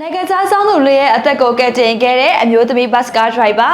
နိုင်ငံခြားစောင်းသူတွေရဲ့အသက်ကိုကယ်တင်ခဲ့တဲ့အမျိုးသမီးဘတ်စကားဒရိုက်ပါ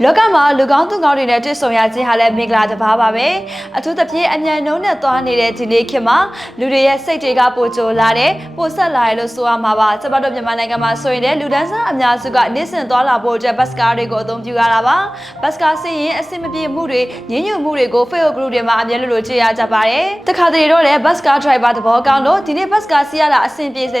လောကမှာလူကောင်းသူကောင်းတွေနဲ့တွေ့ဆုံရခြင်းဟာလည်းမင်္ဂလာတစ်ပါးပါပဲအထူးသဖြင့်အမြန်နှုံးနဲ့သွားနေတဲ့ဒီနေ့ခေတ်မှာလူတွေရဲ့စိတ်တွေကပိုကြိုလာတယ်ပိုဆက်လာတယ်လို့ဆိုရမှာပါကျမတို့မြန်မာနိုင်ငံမှာဆိုရင်လည်းလူဒန်းစားအများစုကနေ့စဉ်သွားလာဖို့အတွက်ဘတ်စကားတွေကိုအသုံးပြုရတာပါဘတ်စကားစီးရင်အဆင်မပြေမှုတွေညှဉ်းညူမှုတွေကို Facebook group တွေမှာအမြဲလိုလိုကြည့်ရကြပါတယ်တခါတလေတော့လည်းဘတ်စကား driver သဘောကောင်းလို့ဒီနေ့ဘတ်စကားစီးရတာအဆင်ပြေစေ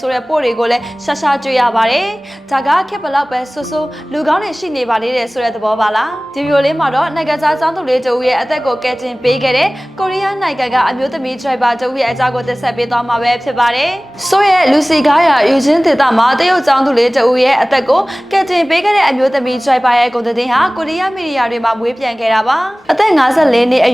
ဆိုတဲ့ပို့တွေကိုလည်းရှာရှာကြွေရပါတယ်ဒါကခက်ဘလောက်ပဲဆူဆူလူကောင်းတွေရှိနေပါလေတဲ့ဆိုတဲ့သဘောပါလားဒီဗီဒီယိုလေးမှာတော့နိုင်ငံသားစောင်းသူလေးတူရဲ့အသက်ကိုကယ်တင်ပေးခဲ့တဲ့ကိုရီးယားနိုင်ငံကအမျိုးသမီး driver တူရဲ့အကြောင်းကိုသက်ဆက်ပေးသွားမှာပဲဖြစ်ပါတယ်ဆိုရဲ့လူစီကားရယူချင်းဒေတာမှာတရုတ်ကျောင်းသူလေးတူရဲ့အသက်ကိုကယ်တင်ပေးခဲ့တဲ့အမျိုးသမီး driver ရဲ့ဂုဏ်သတင်းဟာကိုရီးယားမီဒီယာတွေမှာမွေးပြန်ခဲ့တာပါအသက်54နှစ်အ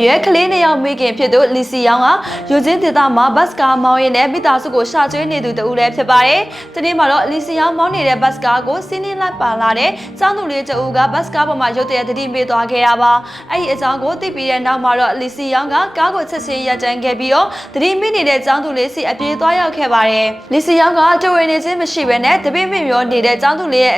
ရွယ်ကလေးနှစ်ယောက်မိခင်ဖြစ်သူလီစီယောင်ကယူချင်းဒေတာမှာဘတ်စကားမောင်းရင်းနဲ့မိသားစုကိုရှာကျွေးနေသူတူလည်းဖြစ်ပါတယ်ဒီနေ့မှာတော့လီစီယောင်မောင်းနေတဲ့ဘတ်စကားကိုစီးနှင်းလိုက်ပါလာတဲ့ကျောင်းသူလေးတူကဘတ်စကားပေါ်မှာရုတ်တရက်တတိပေးသွားခဲ့တာပါအဲ့ဒီအကြောင်းကိုသိပြီးတဲ့နောက်မှာတော့လီစီယောင်ကကားကိုချက်ချင်းရပ်တန်းခဲ့ပြီးတော့တတိမိနေတဲ့ကျောင်းသူလေးစီအပြေးသွားရောက်ခဲ့ပါတယ်လီစီယောင်ကတဝေနေခြင်းမရှိဘဲနဲ့တပိမိမျောနေတဲ့ကျောင်းသူလေးရဲ့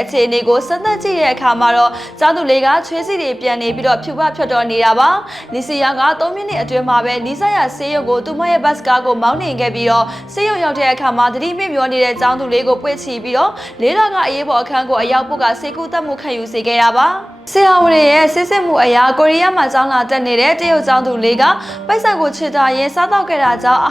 အခြေအနေကိုစမ်းသပ်ကြည့်တဲ့အခါမှာတော့ကျောင်းသူလေးကချွေးစီတွေပြန်နေပြီးတော့ဖြူပဖြတ်တော်နေတာပါလီစီယောင်က3မိနစ်အတွင်းမှာပဲနီးစပ်ရဆေးရုံကိုသူမရဲ့ဘတ်စကားကိုမောင်းနှင်ခဲ့ပြီးတော့ဆေးရုံရောက်တဲ့အခါမှာတတိမိမျောနေတဲ့ကျောင်းသူလေးကိုပွေ့ချီပြီးတော့လေးလကအရေးပေါ်အခန်းကိုအရောက်ဖို့ကစေကူတက်မှုခံယူစေခဲ့တာပါဆရာဝန်တွေရဲ့စစ်စစ်မှုအရာကိုရီးယားမှာကျောင်းလာတက်နေတဲ့တရုတ်ကျောင်းသူလေးကပိုက်ဆံကိုချစ်တာရင်စားတော့ခဲ့တာကြောင့်အာ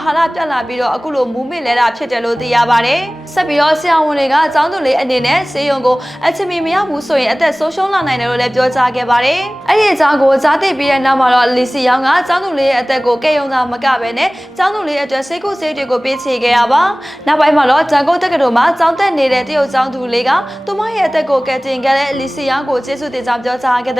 ဟာရပြတ်လာပြီးတော့အခုလိုမူးမေ့လဲတာဖြစ်တယ်လို့သိရပါတယ်။ဆက်ပြီးတော့ဆရာဝန်တွေကကျောင်းသူလေးအနေနဲ့ဆေးရုံကိုအချင်မီမရောက်ဘူးဆိုရင်အသက်ဆုံးရှုံးလာနိုင်တယ်လို့လည်းပြောကြားခဲ့ပါတယ်။အဲ့ဒီအကြောင်းကိုကြားသိပြီးတဲ့နောက်မှာတော့လီစီယောင်ကကျောင်းသူလေးရဲ့အသက်ကိုကဲယုံတာမကပဲနဲ့ကျောင်းသူလေးအတွက်ဆေးကုဆေးတွေကိုပေးချေခဲ့ရပါ။နောက်ပိုင်းမှာတော့ဂျန်ကုတ်တက္ကသိုလ်မှာကျောင်းတက်နေတဲ့တရုတ်ကျောင်းသူလေးကသူမရဲ့အသက်ကိုကယ်တင်ခဲ့တဲ့လီစီယောင်ကိုကျေးဇူးတင်ကြောင်းပြောကြားခဲ့တ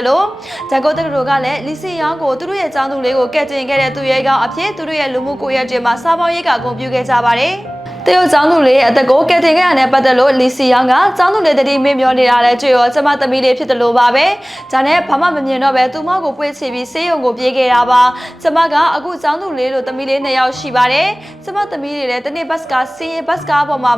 ယ်လို့ဂျန်ကုတ်တက္ကသိုလ်ကလည်းလီစီယောင်ကိုသူတို့ရဲ့ကျောင်းသူလေးကိုကယ်တင်ခဲ့တဲ့သူရဲ့ကောင်အဖြစ်သူတို့ရဲ့လူမှုကွန်ရက်တွေမှာစာပေါင်းရေးကဂုဏ်ပြုခဲ့ကြပါတယ်။ တရုတ်ကျောင်းသူလေးအသက်ကိုကယ်တင်ခဲ့ရတဲ့ပတ်သက်လို့လီစီယောင်ကကျောင်းသူလေးတတိမင်းပြောနေတာလဲတွေ့ရောကျမသမီးလေးဖြစ်တယ်လို့ပါပဲ။ဒါနဲ့ဘာမှမမြင်တော့ပဲသူမကိုပွေ့ချပြီးဆေးရုံကိုပြေးခဲ့တာပါ။ကျမကအခုကျောင်းသူလေးလို့သမီးလေးနှစ်ယောက်ရှိပါတယ်။ကျမသမီးလေးလည်းတနေ့ဘတ်စကားစီးရင်ဘတ်စကားပေါ်မှာ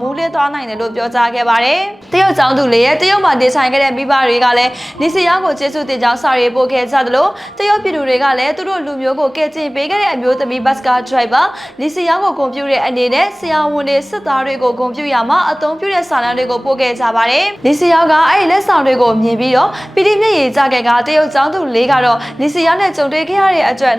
မူးလေးသွားနိုင်တယ်လို့ပြောကြားခဲ့ပါတယ်။တရုတ်ကျောင်းသူလေးရဲ့တရုတ်မှာနေထိုင်ခဲ့တဲ့မိဘတွေကလည်းလီစီယောင်ကိုကျေးဇူးတင်ကြောင်းစာရေးပို့ခဲ့ကြသလိုတရုတ်ပြည်သူတွေကလည်းသူတို့လူမျိုးကိုကယ်တင်ပေးခဲ့တဲ့အမျိုးသမီးဘတ်စကားဒရိုက်ဘာလီစီယောင်ကိုဂုဏ်ပြုတဲ့အနေနဲ့ဆရာဝန်တွေစစ်သားတွေကိုဂုဏ်ပြုရမှာအသုံးပြုတဲ့စာလမ်းတွေကိုပို့ခဲ့ကြပါတယ်။လီစီယောင်ကအဲ့ဒီလက်ဆောင်တွေကိုမြင်ပြီးတော့ပီတိမျက်ရည်ကျခဲ့ကတရုတ်ကျောင်းသူလေးကတော့လီစီယောင်နဲ့ကြုံတွေ့ခဲ့ရတဲ့အတွက်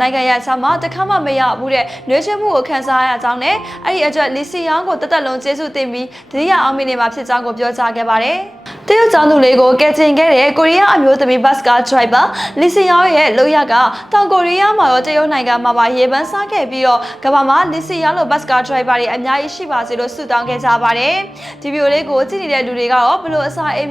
နိုင်ငံရခြားမှာတစ်ခါမှမရဘူးတဲ့နှွေးချမှုကိုခံစားရကြောင်းနဲ့အဲ့ဒီအတွက်လီစီယောင်ကိုတသက်လုံးကျေးဇူးတင်ပြီးတတိယအောင်မြင်နေမှာဖြစ်ကြောင်းကိုပြောကြားခဲ့ပါတယ်။ တရုတ်ကျောင်းသူလေးကိုကယ်တင်ခဲ့တဲ့ကိုရီးယားအမျိုးသမီးဘတ်စကားဒရိုက်ဘာလီစီယောရဲ့လုပ်ရကတောင်ကိုရီးယားမှာရောတရုတ်နိုင်ငံမှာပါရေပန်းစားခဲ့ပြီးတော့ကမ္ဘာမှာလီစီယောလိုဘတ်စကားဒရိုက်ဘာတွေအများကြီးရှိပါစေလို့ဆုတောင်းခဲ့ကြပါတယ်ဒီဗီဒီယိုလေးကိုကြည့်နေတဲ့လူတွေကတော့ဘလို့အစာအိမ်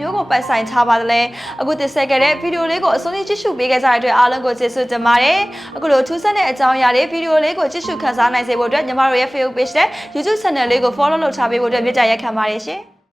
မျိုးကိုပိုက်ဆိုင်ထားပါသလဲအခုတင်ဆက်ခဲ့တဲ့ဗီဒီယိုလေးကိုအဆုံးထိကြည့်ရှုပေးခဲ့ကြတဲ့အတွက်အားလုံးကိုကျေးဇူးတင်ပါတယ်အခုလိုထူးဆန်းတဲ့အကြောင်းအရာတွေဗီဒီယိုလေးကိုကြည့်ရှုခန်းစားနိုင်စေဖို့အတွက်ညီမတို့ရဲ့ Facebook page နဲ့ YouTube channel လေးကို follow လုပ်ထားပေးဖို့အတွက်မြတ်ကြရက်ခံပါတယ်ရှင်